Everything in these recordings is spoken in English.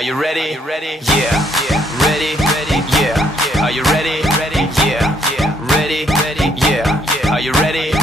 Are you ready? Ready? Yeah. yeah. Ready? Ready? Yeah. yeah. Are you ready? Ready? Yeah. yeah. Ready? Ready? Yeah. yeah. Are you ready?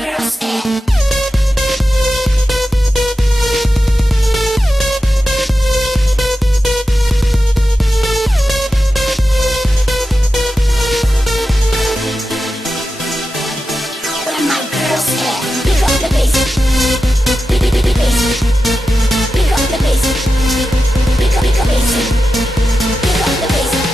girls.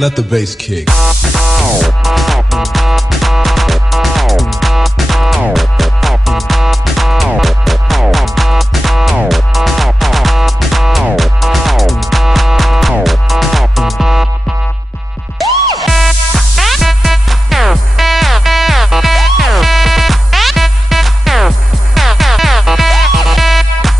Let the bass kick.